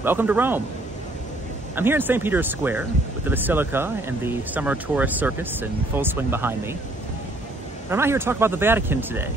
Welcome to Rome. I'm here in St. Peter's Square with the Basilica and the summer tourist circus in full swing behind me. But I'm not here to talk about the Vatican today.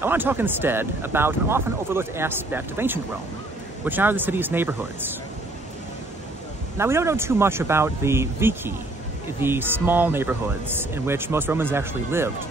I want to talk instead about an often overlooked aspect of ancient Rome, which are the city's neighborhoods. Now, we don't know too much about the Vici, the small neighborhoods in which most Romans actually lived.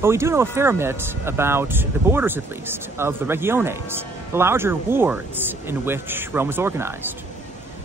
But we do know a fair bit about the borders, at least, of the regiones, the larger wards in which Rome was organized.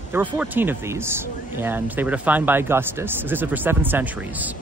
There were 14 of these, and they were defined by Augustus, existed for seven centuries,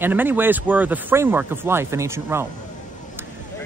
and in many ways were the framework of life in ancient Rome.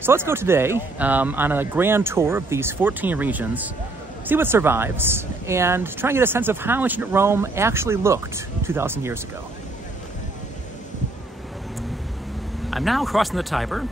So let's go today um, on a grand tour of these 14 regions, see what survives, and try and get a sense of how ancient Rome actually looked 2,000 years ago. I'm now crossing the Tiber,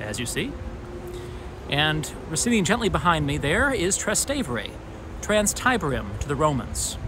as you see, and receding gently behind me there is Trastevere, Trans-Tiberim to the Romans.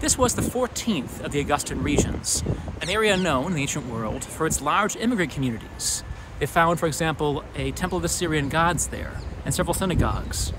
This was the 14th of the Augustan regions, an area known in the ancient world for its large immigrant communities. They found, for example, a temple of the Syrian gods there, and several synagogues.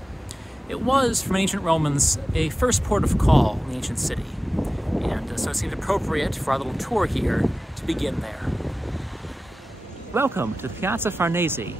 It was, from ancient Romans, a first port of call in the ancient city, and uh, so it seemed appropriate for our little tour here to begin there. Welcome to the Piazza Farnese.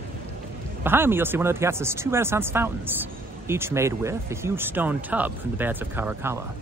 Behind me, you'll see one of the piazza's two Renaissance fountains, each made with a huge stone tub from the baths of Caracalla.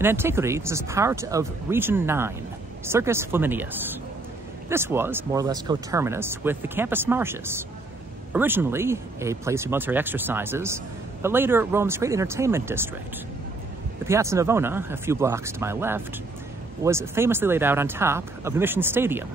In antiquity, this is part of Region 9, Circus Flaminius. This was more or less coterminous with the Campus Martius, originally a place for military exercises, but later Rome's great entertainment district. The Piazza Navona, a few blocks to my left, was famously laid out on top of the Domitian Stadium,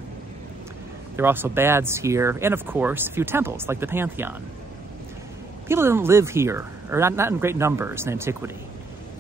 there are also baths here, and of course, a few temples, like the Pantheon. People didn't live here, or not, not in great numbers in antiquity.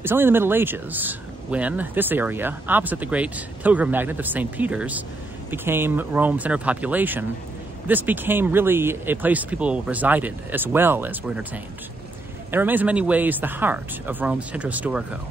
It's only in the Middle Ages when this area, opposite the great pilgrim magnet of St. Peter's, became Rome's center of population. This became really a place people resided as well as were entertained. And it remains in many ways the heart of Rome's centro storico.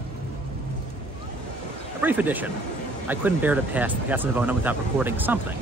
A brief addition. I couldn't bear to pass the Piazza Navona without recording something.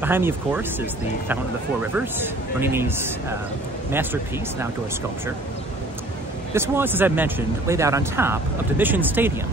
Behind me, of course, is the Fountain of the Four Rivers, Bernini's uh, masterpiece, an outdoor sculpture. This was, as I mentioned, laid out on top of Domitian Stadium.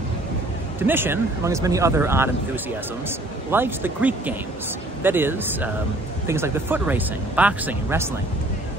Domitian, among his many other odd enthusiasms, liked the Greek games, that is, um, things like the foot racing, boxing, and wrestling.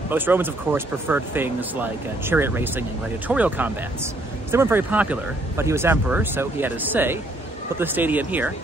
Most Romans, of course, preferred things like uh, chariot racing and gladiatorial combats. So they weren't very popular, but he was emperor, so he had his say. Put the stadium here,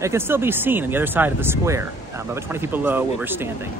it can still be seen on the other side of the square, um, about 20 feet below where we're standing.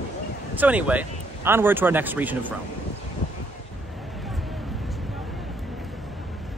So anyway, onward to our next region of Rome.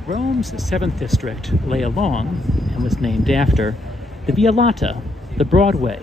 Rome's 7th district lay along, and was named after, the Via Lata, the Broadway,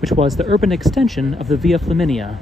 which was the urban extension of the Via Flaminia,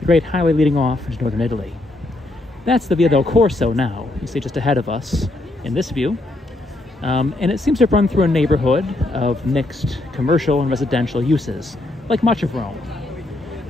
the great highway leading off into northern Italy. That's the Via del Corso now, you see just ahead of us in this view, um, and it seems to have run through a neighborhood of mixed commercial and residential uses, like much of Rome.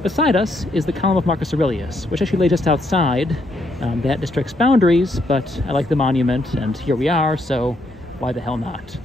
Beside us is the column of Marcus Aurelius, which actually lay just outside um, that district's boundaries, but I like the monument, and here we are, so why the hell not?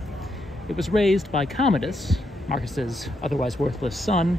It was raised by Commodus, Marcus's otherwise worthless son,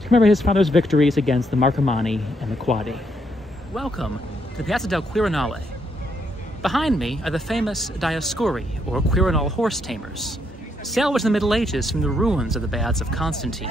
to commemorate his father's victories against the Marcomanni and the Quadi. Welcome to the Piazza del Quirinale, Behind me are the famous Dioscuri, or Quirinal horse tamers, salvaged in the Middle Ages from the ruins of the Baths of Constantine.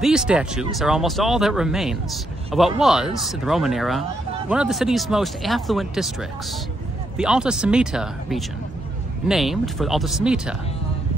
These statues are almost all that remains of what was, in the Roman era, one of the city's most affluent districts, the Alta Semita region, named for Alta Semita,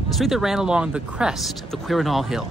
the street that ran along the crest of the Quirinal Hill.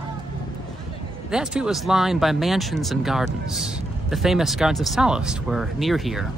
That street was lined by mansions and gardens. The famous Gardens of Sallust were near here,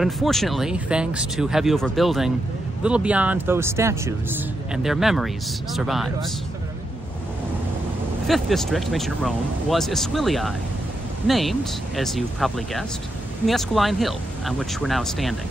but unfortunately, thanks to heavy overbuilding, little beyond those statues and their memories survives. The fifth district of ancient Rome was Esquiliae, named, as you've probably guessed, from the Esquiline Hill on which we're now standing.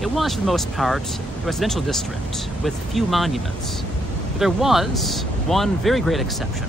It was, for the most part, a residential district with few monuments. But there was one very great exception,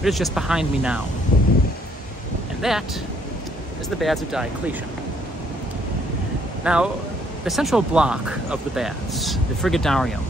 which is just behind me now. And that is the Baths of Diocletian. Now, the central block of the baths, the Frigidarium,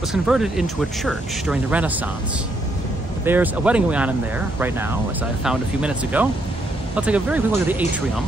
was converted into a church during the Renaissance. There's a wedding going on in there right now, as I found a few minutes ago. I'll take a very quick look at the atrium,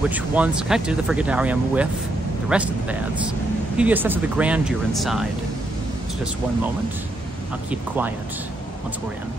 which once connected the Frigidarium with the rest of the baths, give you a sense of the grandeur inside. So just one moment. I'll keep quiet once we're in.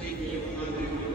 All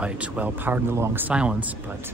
right, well, pardon the long silence, but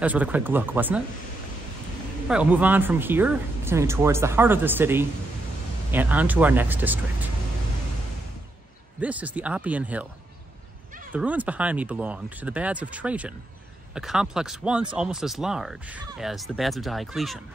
that was a quick look, wasn't it? All right, we'll move on from here, continuing towards the heart of the city and on to our next district. This is the Oppian Hill. The ruins behind me belonged to the Baths of Trajan, a complex once almost as large as the Baths of Diocletian.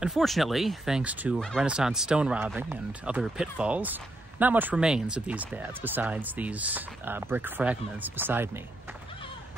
Unfortunately, thanks to Renaissance stone robbing and other pitfalls, not much remains of these baths besides these uh, brick fragments beside me.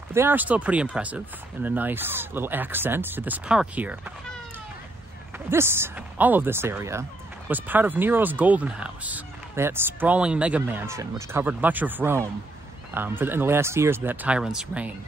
But they are still pretty impressive and a nice little accent to this park here. This, all of this area, was part of Nero's Golden House, that sprawling mega mansion which covered much of Rome um, for the, in the last years of that tyrant's reign.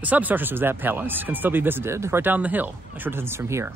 The substructures of that palace can still be visited right down the hill, a short distance from here.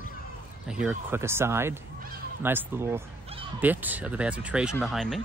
Now here, a quick aside, nice little bit of the Baths of Trajan behind me.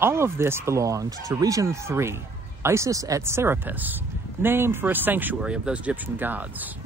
All of this belonged to Region 3, Isis et Serapis, named for a sanctuary of those Egyptian gods.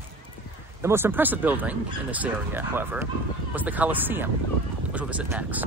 The most impressive building in this area, however, was the Colosseum, which we'll visit next.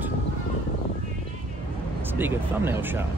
This would be a good thumbnail shot.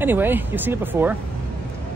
Anyway, you've seen it before.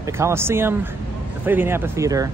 The Colosseum, the Flavian Amphitheater,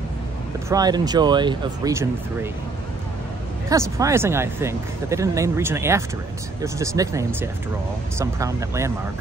the pride and joy of Region 3. Kind of surprising, I think, that they didn't name the region after it. Those are just nicknames after all, some prominent landmark.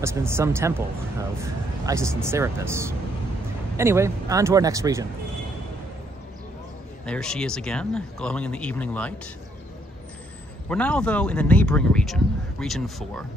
Must have been some temple of Isis and Serapis. Anyway, on to our next region. There she is again, glowing in the evening light. We're now, though, in the neighboring region, Region 4,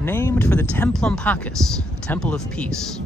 named for the Templum Pacis, the Temple of Peace.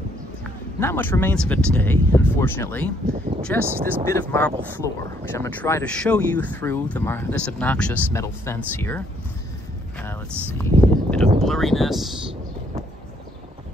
Not much remains of it today, unfortunately, just this bit of marble floor, which I'm going to try to show you through this obnoxious metal fence here. Uh, let's see, a bit of blurriness.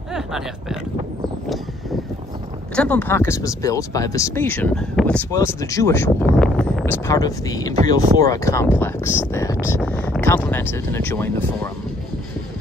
Eh, not half bad. The Temple Templum Pacis was built by Vespasian with spoils of the Jewish War. It was part of the Imperial Fora complex that complemented and adjoined the Forum.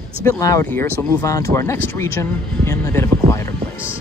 It's a bit loud here, so we'll move on to our next region in a bit of a quieter place.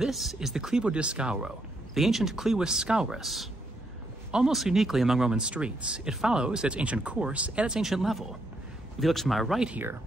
This is the Clivo di Scauro, the ancient Clivus Scaurus. Almost uniquely among Roman streets, it follows its ancient course at its ancient level. If you look to my right here,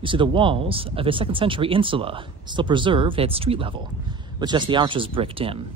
you see the walls of a second century insula still preserved at street level, with just the arches bricked in.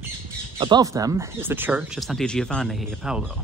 Above them is the church of Santi Giovanni e Paolo.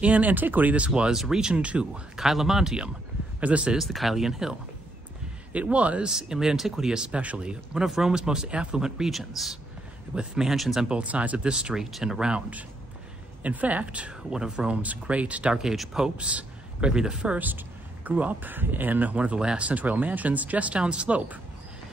In antiquity, this was Region 2, Caelimontium, as this is the Caelian Hill. It was, in late antiquity especially, one of Rome's most affluent regions, with mansions on both sides of this street and around. In fact, one of Rome's great Dark Age popes, Gregory I, grew up in one of the last senatorial mansions just downslope,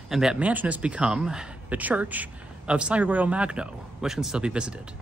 and that mansion has become the church of Gregorio Magno, which can still be visited.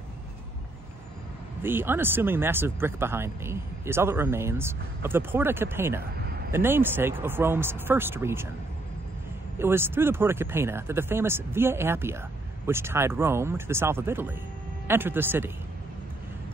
The unassuming massive brick behind me is all that remains of the Porta Capena, the namesake of Rome's first region. It was through the Porta Capena that the famous Via Appia, which tied Rome to the south of Italy, entered the city.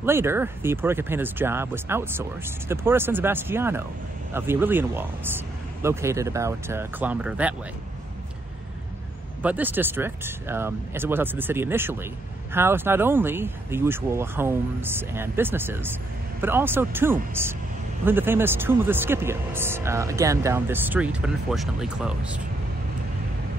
Later, the Porta Capena's job was outsourced to the Porta San Sebastiano of the Aurelian Walls, located about a kilometer that way. But this district, um, as it was outside the city initially, housed not only the usual homes and businesses, but also tombs, including the famous Tomb of the Scipios, uh, again down this street, but unfortunately closed.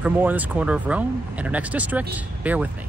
For more on this corner of Rome and our next district, bear with me.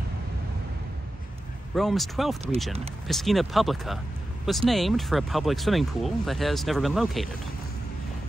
Rome's 12th region, Piscina Publica, was named for a public swimming pool that has never been located.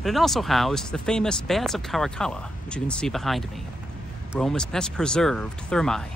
But it also housed the famous Baths of Caracalla, which you can see behind me, Rome's best preserved thermae.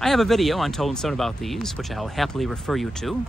I have a video on Told Stone about these, which I'll happily refer you to.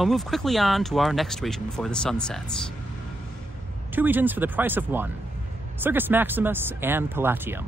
I'll move quickly on to our next region before the sun sets. Two regions for the price of one, Circus Maximus and Palatium.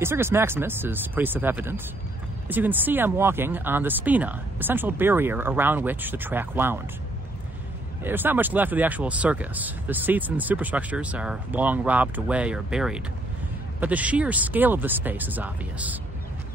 The Circus Maximus is pretty self-evident. As you can see, I'm walking on the spina, the central barrier around which the track wound. There's not much left of the actual circus. The seats and the superstructures are long robbed away or buried. But the sheer scale of the space is obvious.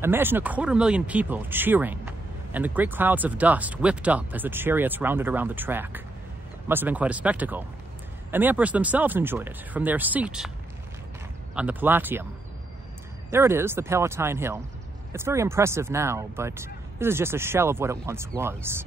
Imagine a quarter million people cheering and the great clouds of dust whipped up as the chariots rounded around the track. Must have been quite a spectacle. And the emperors themselves enjoyed it from their seat on the Palatium. There it is, the Palatine Hill. It's very impressive now, but this is just a shell of what it once was.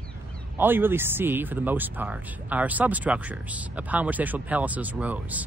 All you really see, for the most part, are substructures upon which the actual palaces rose.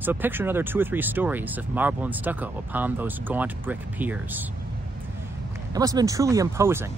So picture another two or three stories of marble and stucco upon those gaunt brick piers. It must have been truly imposing,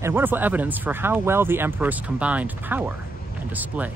and wonderful evidence for how well the emperors combined power and display.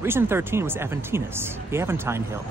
Region 13 was Aventinus, the Aventine Hill.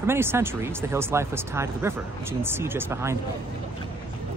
For many centuries, the hill's life was tied to the river, which you can see just behind me.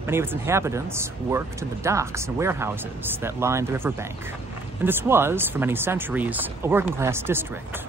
Many of its inhabitants worked in the docks and warehouses that lined the riverbank, and this was, for many centuries, a working-class district.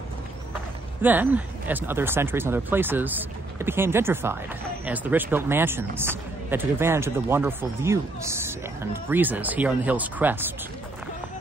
Then, as in other centuries and other places, it became gentrified as the rich built mansions that took advantage of the wonderful views and breezes here on the hill's crest.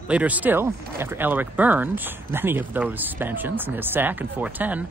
Later still, after Alaric burned many of those mansions in his sack in 410,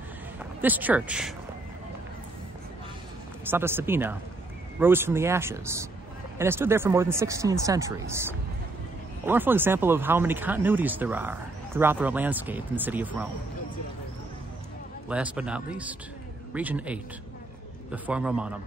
this church, Santa Sabina, rose from the ashes and has stood there for more than 16 centuries. A wonderful example of how many continuities there are throughout the landscape in the city of Rome. Last but not least, Region 8, the Forum Romanum.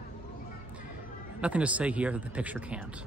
Nothing to say here that the picture can't.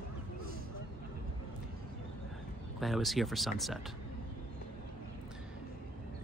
Glad I was here for sunset.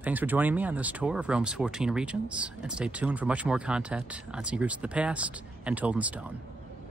Thanks for joining me on this tour of Rome's 14 regions, and stay tuned for much more content on Scenic Routes of the Past and Told Stone.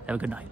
Have a good night.